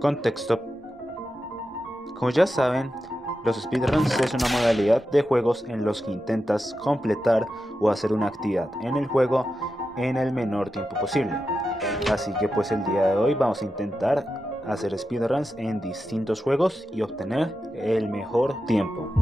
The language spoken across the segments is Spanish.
Contexto. Como ya saben, los speedruns es una modalidad de juegos en los que intentas completar o hacer una actividad en el juego en el menor tiempo posible. Así que pues el día de hoy vamos a intentar hacer speedruns en distintos juegos y obtener el mejor tiempo.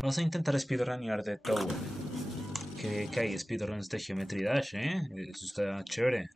Vamos a intentar speedrunear de Tower. Que, que hay speedruns de Geometry Dash, ¿eh? Eso está chévere.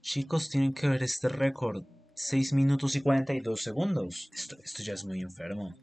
Chicos, tienen que ver este récord. 6 minutos y 42 segundos. Esto, esto ya es muy enfermo.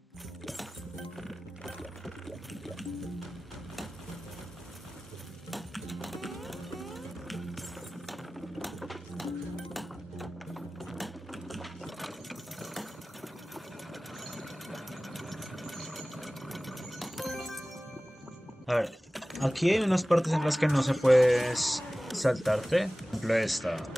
A ver, aquí hay unas partes en las que no se puedes saltarte. Por ejemplo, esta.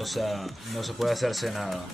O sea, no se puede hacerse nada.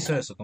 Hizo eso?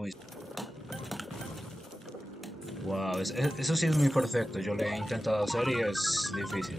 Wow, es- es- eso sí es muy perfecto. Yo lo he intentado hacer y es difícil.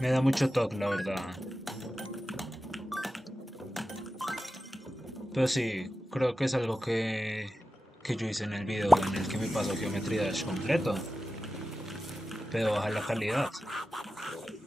Me da mucho toque, la verdad. Pero sí, creo que es algo que, que yo hice en el video en el que me pasó Geometry Dash completo. Pero baja la calidad.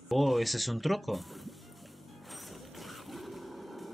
Oh, ese es un truco.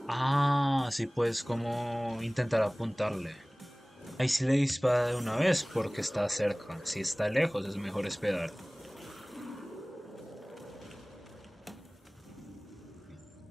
Ah, sí puedes como intentar apuntarle. Ahí sí le dispara de una vez porque está cerca. Si está lejos es mejor esperar.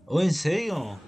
Oh, ¿en serio?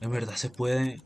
En verdad se puede.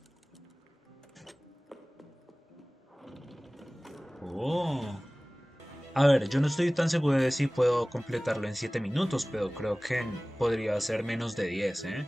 A ver, yo no estoy tan seguro de si puedo completarlo en 7 minutos, pero creo que podría ser menos de 10, ¿eh?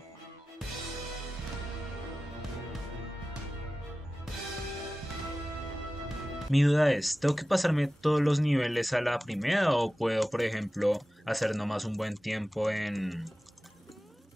Mi duda es, ¿tengo que pasarme todos los niveles a la primera o puedo, por ejemplo, hacer nomás un buen tiempo en,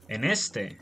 en este?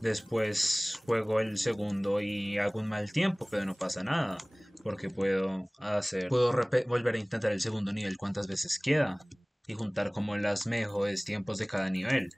Después juego el segundo y hago un mal tiempo, pero no pasa nada. Porque puedo hacer. Puedo volver a intentar el segundo nivel cuantas veces queda. Y juntar como las mejores tiempos de cada nivel.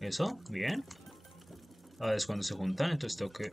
¿Eso? Bien. Ahora es cuando se juntan, entonces tengo que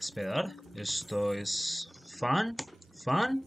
esperar. Esto es fan, fan,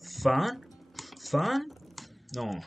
fan, fan. No.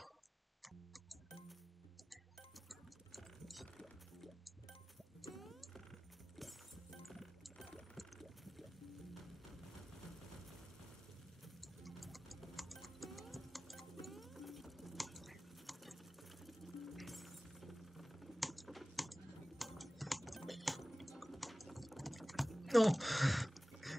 No.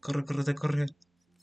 Corre, correte, corre.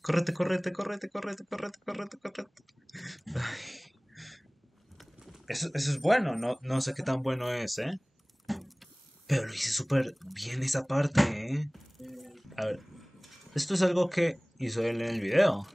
Correte, correte, correte, correte, correte, correte, correte. Eso, eso es bueno, no, no sé qué tan bueno es, ¿eh? Pero lo hice súper bien esa parte, ¿eh? A ver, esto es algo que hizo él en el video.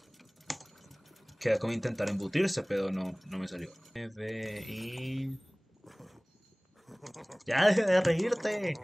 Queda como intentar embutirse, pero no, no me salió. FBI... Ya deja de reírte.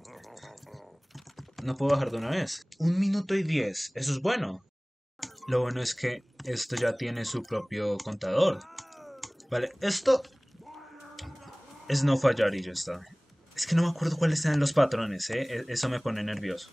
No puedo bajar de una vez. Un minuto y diez. Eso es bueno. Lo bueno es que esto ya tiene su propio contador. Vale, esto es no fallar y ya está. Es que no me acuerdo cuáles eran los patrones, ¿eh? E- Eso me pone nervioso.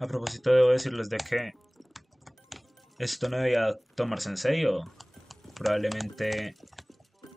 A propósito, debo decirles de que esto no debía tomarse en serio. Probablemente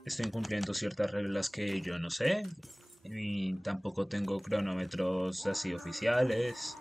estoy incumpliendo ciertas reglas que yo no sé. Y tampoco tengo cronómetros así oficiales.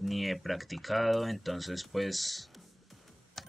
Ni he practicado. Entonces, pues...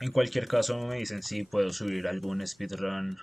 En cualquier caso me dicen si puedo subir algún speedrun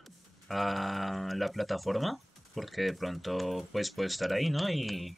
a la plataforma, porque de pronto pues puedo estar ahí, ¿no? Y,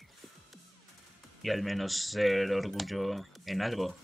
y al menos ser orgullo en algo.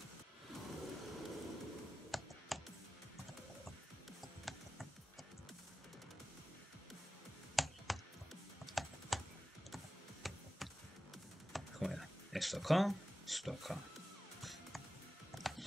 Esto acá, esto acá.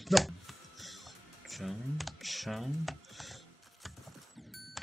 No. Chan, chan.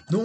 No.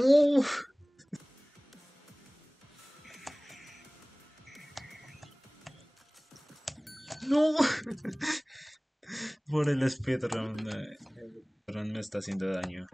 No. Por el speedrun. Eh, el speedrun me está haciendo daño.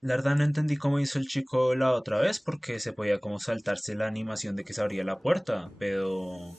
La verdad no entendí cómo hizo el chico la otra vez porque se podía como saltarse la animación de que se abría la puerta, pero...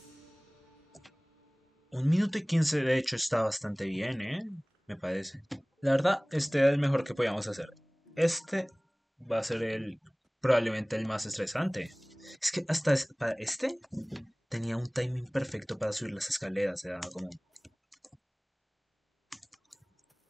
Un minuto y quince de hecho está bastante bien, ¿eh? Me parece. La verdad, este es el mejor que podíamos hacer. Este va a ser el... probablemente el más estresante. Es que hasta para este tenía un timing perfecto para subir las escaleras, sea, como...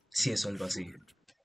Si es algo así.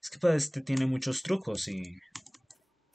Es que para este tiene muchos trucos y...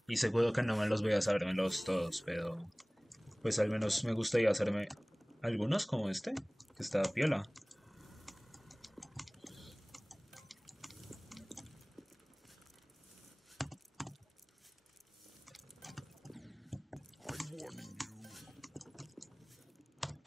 Y seguro que no me los voy a los todos, pero... Pues al menos me gustaría hacerme algunos como este, que está piola.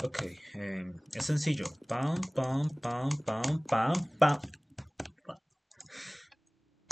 Ok, eh, es sencillo. Pam, pam, pam, pam, pam, pam.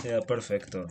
Queda perfecto.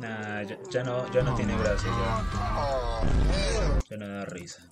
Nah, ya, ya, no, ya no tiene gracia, ya. Ya no da risa.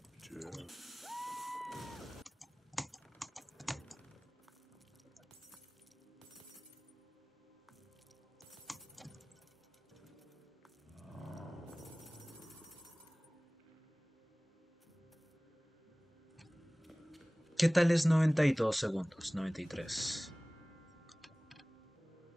¿Qué tal es 92 segundos? 93.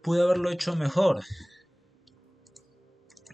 Pude haberlo hecho mejor.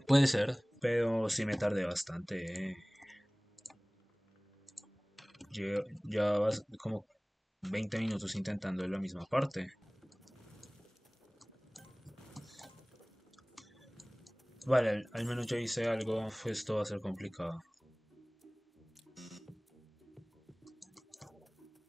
Puede ser, pero sí me tardé bastante. Eh. Llevaba como 20 minutos intentando la misma parte. Vale, al menos ya hice algo. Esto va a ser complicado.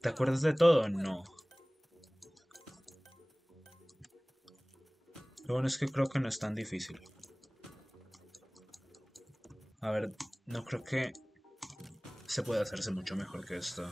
¿Te acuerdas de todo? No. Lo bueno es que creo que no es tan difícil. A ver, no creo que se pueda hacerse mucho mejor que esto.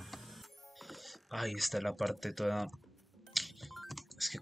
Ahí está la parte toda... Es que...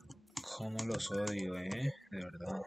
Cómo los odio, eh. De verdad.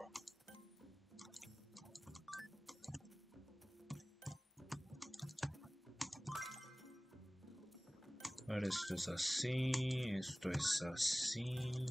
Esto es así, esto es así,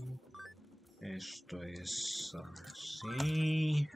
esto es así.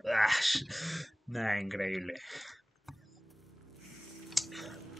Nada, increíble.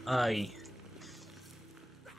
Ay.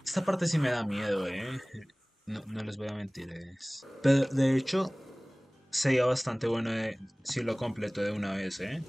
Esta parte sí me da miedo, eh. No, les voy a mentir. Es... Pero de hecho, sería bastante bueno si lo completo de una vez, eh.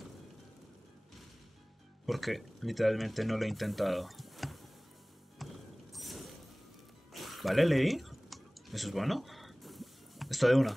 Porque literalmente no lo he intentado. Vale, leí. Eso es bueno. Esto de una.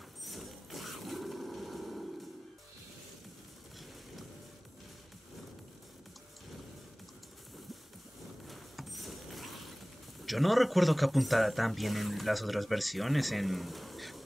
Yo no recuerdo que apuntara tan bien en las otras versiones, en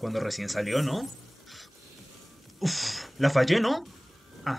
cuando recién salió, ¿no? Uf, la fallé, ¿no? Ah.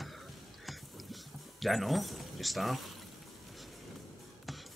Ya no, ya está.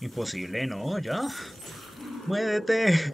Imposible, ¿no? Ya. ¡Muévete!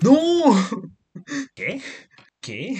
¡No! ¿Qué? ¿Qué?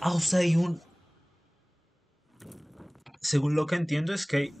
Ah, o sea, hay un... Según lo que entiendo es que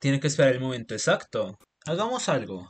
tiene que esperar el momento exacto. Hagamos algo.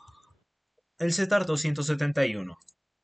Él se tardó 171.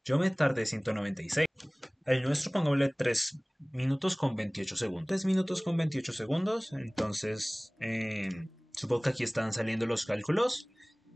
Yo me tardé 196. El nuestro pongámosle 3 minutos con 28 segundos. 3 minutos con 28 segundos. Entonces, eh, Supongo que aquí están saliendo los cálculos.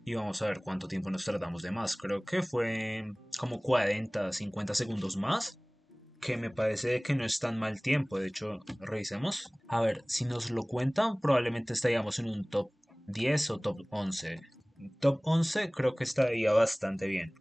Y vamos a ver cuánto tiempo nos tardamos de más. Creo que fue como 40, 50 segundos más. Que me parece que no es tan mal tiempo. De hecho, revisemos. A ver, si nos lo cuentan, probablemente estaríamos en un top 10 o top 11. Top 11 creo que estaría bastante bien.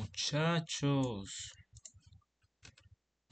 Muchachos.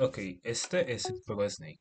Ok, este es el juego de Snake.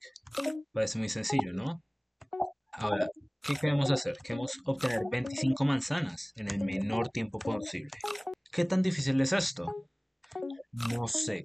Parece muy sencillo, ¿no? Ahora, ¿qué queremos hacer? Queremos obtener 25 manzanas en el menor tiempo posible. ¿Qué tan difícil es esto? No sé.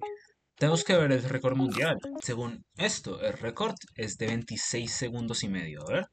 Tenemos que ver el récord mundial. Según esto, el récord es de 26 segundos y medio. A ver.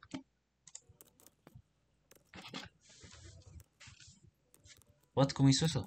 What? ¿Cómo hizo eso?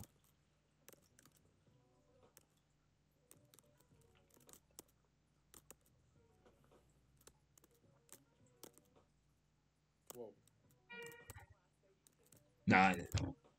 Nah,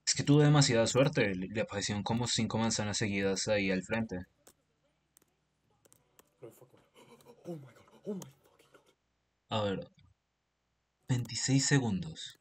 es que tuve demasiada suerte. Le, aparecieron como cinco manzanas seguidas ahí al frente. Oh. Oh. A ver. 26 segundos.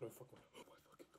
Oh.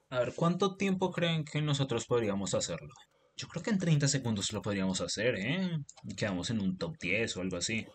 A ver, ¿cuánto tiempo creen que nosotros podríamos hacerlo? Yo creo que en 30 segundos lo podríamos hacer, ¿eh? Quedamos en un top 10 o algo así.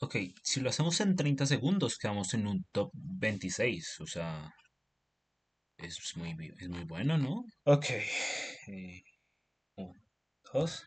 Ok, si lo hacemos en 30 segundos, quedamos en un top 26. O sea, es muy, bi- es muy bueno, ¿no? Ok. eh, uno, dos.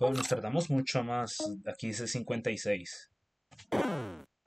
Nos tardamos mucho más. Aquí dice 56.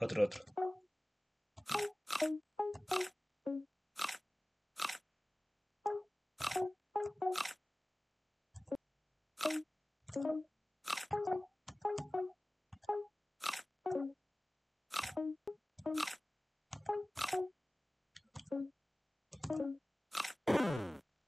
Otro, otro.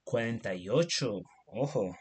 Cuarenta y ocho. Ojo.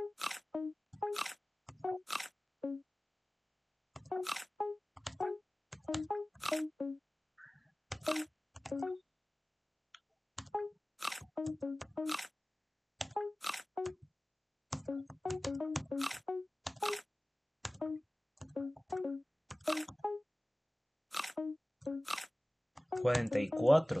Cuarenta y cuatro.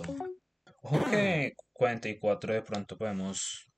Ojo que 44 de pronto podemos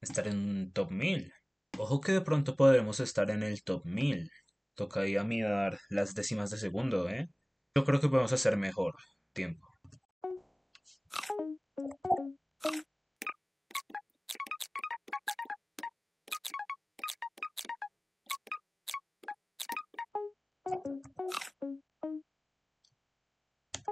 estar en un top 1000. Ojo que de pronto podremos estar en el top 1000. Tocaría mirar las décimas de segundo, ¿eh? Yo creo que podemos hacer mejor tiempo.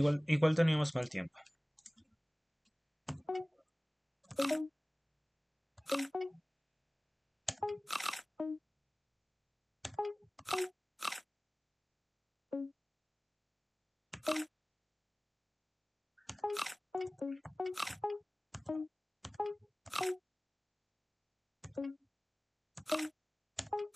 Igual, igual teníamos mal tiempo.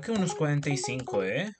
Creo que unos 45, ¿eh?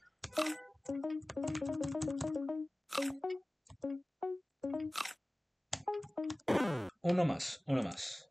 Uno más, uno más.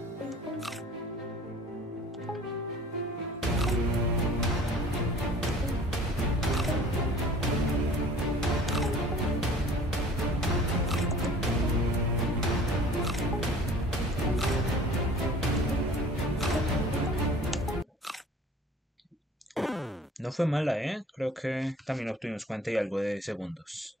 No fue mala, ¿eh? Creo que también obtuvimos 40 y algo de segundos.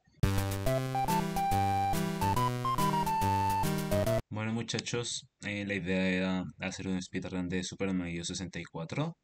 Bueno muchachos, eh, la idea era hacer un speedrun de Super Mario 64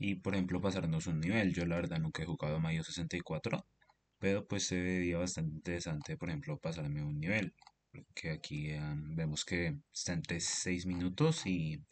y por ejemplo pasarnos un nivel. Yo la verdad nunca he jugado Mario 64, pero pues se veía bastante interesante por ejemplo pasarme un nivel. Porque aquí eh, vemos que está entre 6 minutos y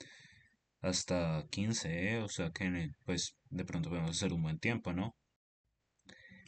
hasta 15, ¿eh? o sea que pues de pronto podemos hacer un buen tiempo, ¿no?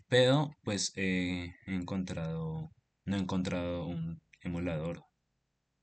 Pero pues he encontrado, no he encontrado un emulador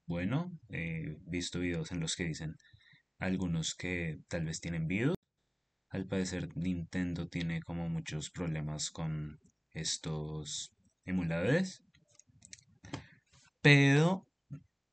bueno, he visto videos en los que dicen algunos que tal vez tienen virus. Al parecer Nintendo tiene como muchos problemas con estos emuladores. Pero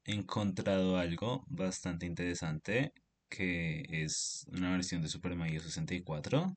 he encontrado algo bastante interesante que es una versión de Super Mario 64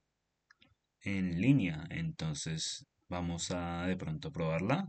en línea. Entonces vamos a de pronto probarla.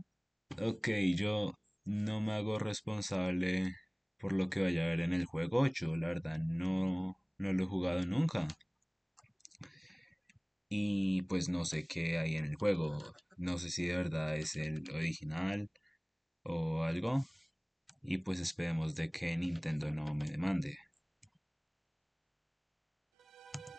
Ok, yo no me hago responsable por lo que vaya a ver en el juego. Yo la verdad no, no lo he jugado nunca. Y pues no sé qué hay en el juego. No sé si de verdad es el original o algo. Y pues esperemos de que Nintendo no me demande.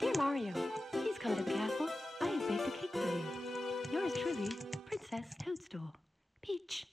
Dear Mario, please come to the castle. I have baked a cake for you. Yours truly, Princess Toadstool. Peach.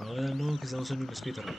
Ahora no, que estamos en un speedrun.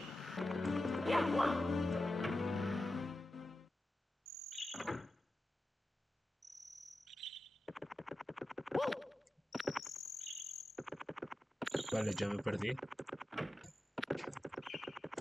Vale, ya me perdí.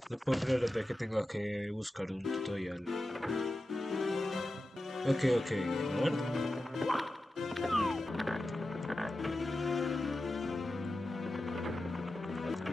No puedo creer de que tenga que buscar un tutorial. Ok, ok, ahora.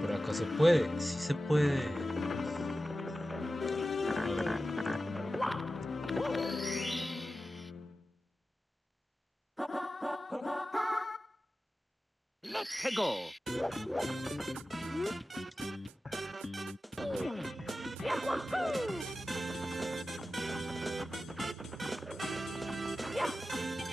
Por acá se puede, sí se puede.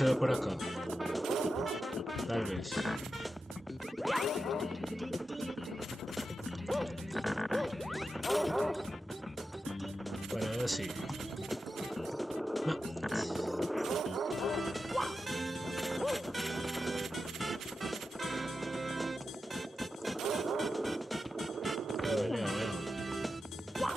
Tú se ve por acá. Tal vez.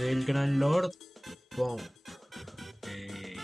El gran Lord Bomb. Eh,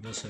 no sé.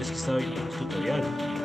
Es que estaba viendo un tutorial.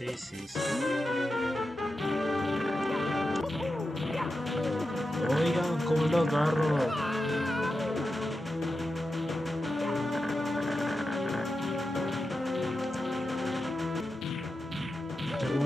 Sí, sí, sí. Oigan, ¿cómo lo agarro?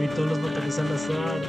Vi todos los botones al azar.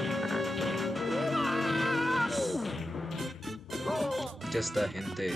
Ya está, gente.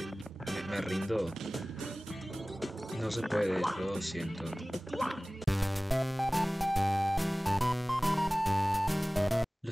Me rindo. No se puede, lo siento.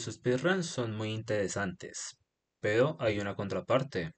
Los speedruns son muy interesantes, pero hay una contraparte,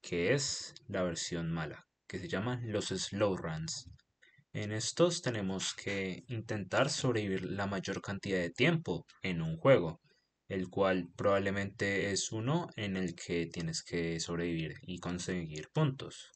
que es la versión mala, que se llama los slow runs. En estos tenemos que intentar sobrevivir la mayor cantidad de tiempo en un juego, el cual probablemente es uno en el que tienes que sobrevivir y conseguir puntos.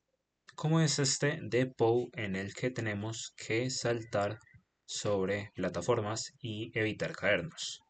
Como es este de Pou en el que tenemos que saltar sobre plataformas y evitar caernos.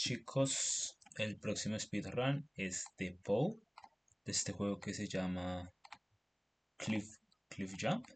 Chicos, el próximo speedrun es de Pou, de este juego que se llama Cliff, Cliff Jump.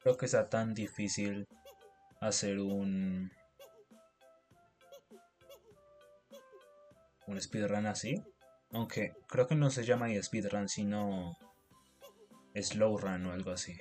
Creo que está tan difícil hacer un un speedrun así. Aunque creo que no se llama speedrun, sino slow run o algo así.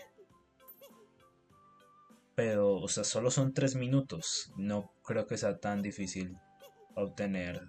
Pero, o sea, solo son 3 minutos. No creo que sea tan difícil obtener.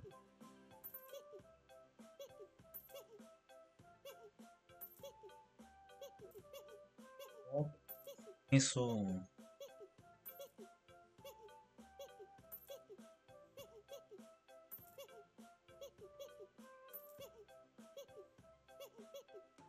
Eso.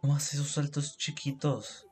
¿Cómo hace esos saltos chiquitos?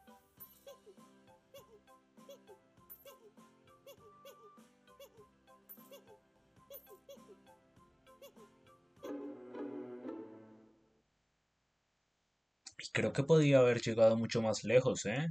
Y creo que podía haber llegado mucho más lejos, ¿eh?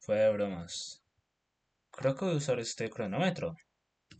Fue de bromas. Creo que voy a usar este cronómetro.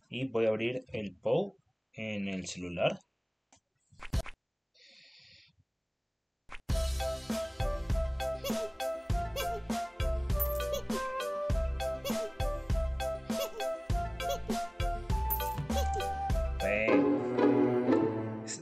Y voy a abrir el POW en el celular.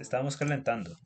Estábamos calentando.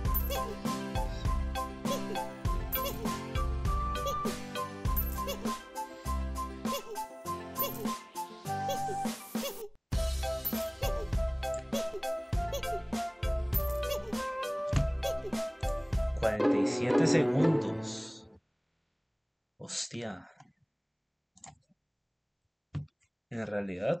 Realidad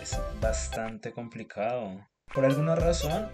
es bastante complicado. Por alguna razón,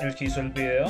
el que hizo el video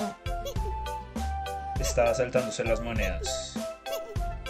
estaba saltándose las monedas.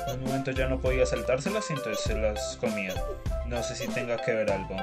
En un momento ya no podía saltárselas y entonces se las comía. No sé si tenga que ver algo.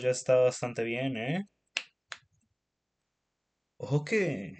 Ya está bastante bien, eh. Ojo que...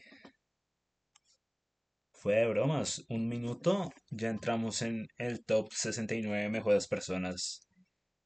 Fue de bromas. Un minuto ya entramos en el top 69 mejores personas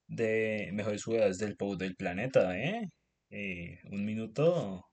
de mejores jugadoras del POU del planeta, ¿eh? Eh, un minuto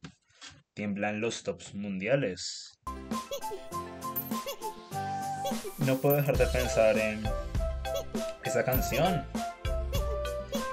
tiemblan los tops mundiales. No puedo dejar de pensar en esa canción,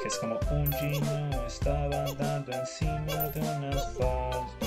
que es como un gino estaba andando encima de un asfalto.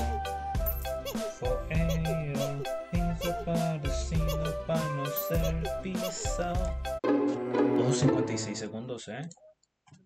Fue ella, hizo parecido para no ser pisado. Oh, 56 segundos, ¿eh?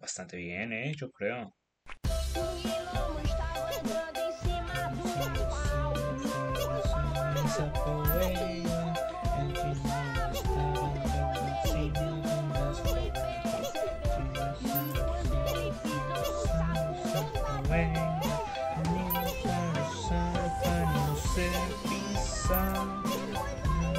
Bastante bien, ¿eh? Yo creo.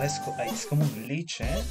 Ah, Es, es como un glitch, ¿eh?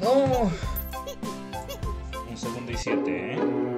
¡No! Un segundo y siete, ¿eh?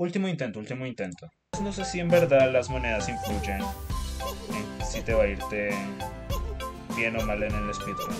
Último intento, último intento. No sé si en verdad las monedas influyen en si te va a irte bien o mal en el speedrun.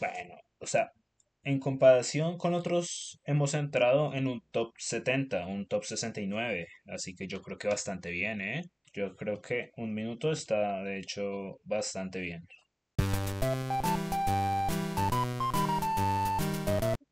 Bueno, o sea, en comparación con otros, hemos entrado en un top 70, un top 69, así que yo creo que bastante bien, ¿eh? Yo creo que un minuto está, de hecho, bastante bien.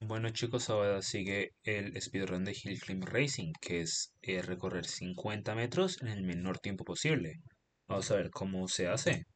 Bueno chicos, ahora sigue el speedrun de Hill Climb Racing, que es eh, recorrer 50 metros en el menor tiempo posible. Vamos a ver cómo se hace.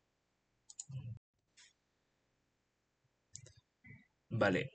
Vale,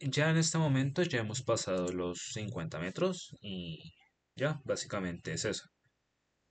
ya en este momento ya hemos pasado los 50 metros y ya, básicamente es eso.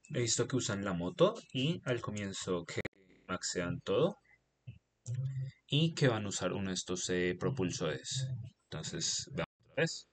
He visto que usan la moto y al comienzo que maxean todo y que van a usar uno de estos eh, propulsores. Entonces, veamos otra vez.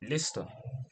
Listo.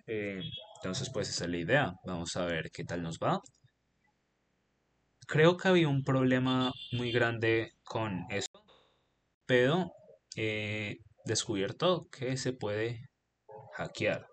Eh, entonces, pues esa es la idea. Vamos a ver qué tal nos va. Creo que había un problema muy grande con eso, pero he descubierto que se puede hackear.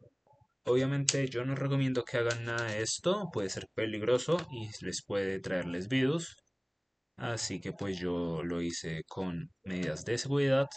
Obviamente yo no recomiendo que hagan nada de esto, puede ser peligroso y les puede traerles virus. Así que pues yo lo hice con medidas de seguridad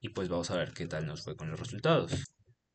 y pues vamos a ver qué tal nos fue con los resultados.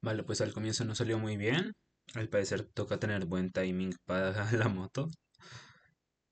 Vale, pues al comienzo no salió muy bien. Al parecer toca tener buen timing para la moto.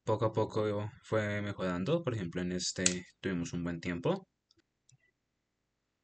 Poco a poco fue mejorando. Por ejemplo, en este tuvimos un buen tiempo.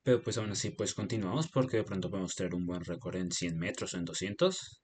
Pero pues aún así pues continuamos porque de pronto podemos tener un buen récord en 100 metros o en 200.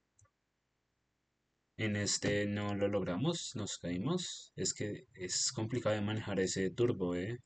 En este no lo logramos, nos caímos. Es que es complicado de manejar ese turbo, eh.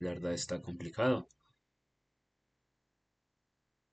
La verdad está complicado.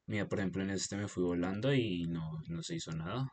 Mira, por ejemplo, en este me fui volando y no, no se hizo nada.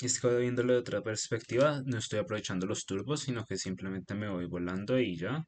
Es que viéndolo de otra perspectiva, no estoy aprovechando los turbos, sino que simplemente me voy volando y ya.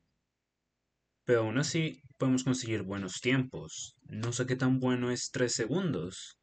Pero aún así, podemos conseguir buenos tiempos. No sé qué tan bueno es 3 segundos.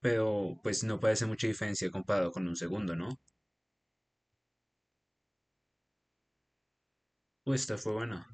Pero pues no parece mucha diferencia comparado con un segundo, ¿no? Pues esta fue buena.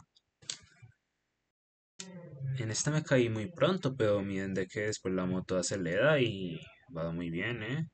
En esta me caí muy pronto, pero miren de que después la moto acelera y va muy bien, ¿eh?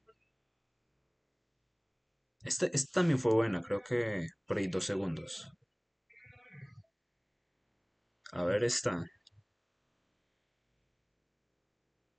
Esta, esta también fue buena, creo que por ahí dos segundos. A ver esta.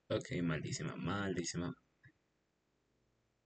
Ok, malísima, malísima.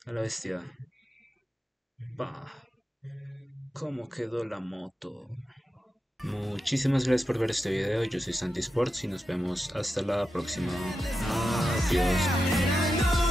A la bestia. Pa. ¿Cómo quedó la moto? Muchísimas gracias por ver este video, yo soy Santi Sports y nos vemos hasta la próxima. Adiós.